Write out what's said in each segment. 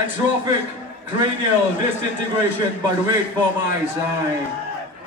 Atrophic cranial disintegration, but wait for my sign.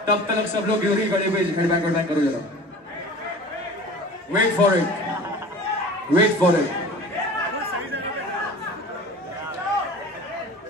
तब तक सब लोग यूरी करे हुए हेड बैक हेड बैक करो जरा wait for it. Wait for it.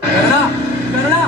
करना करना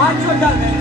पांच सौ डाल दें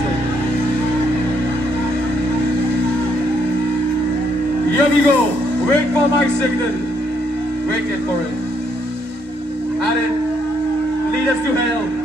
Here we go. Wait for my signal. Wait for it. Add it lead us to hell.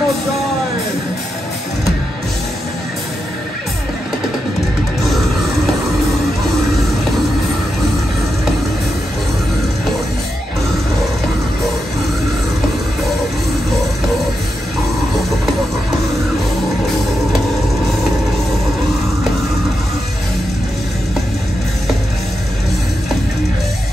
one more.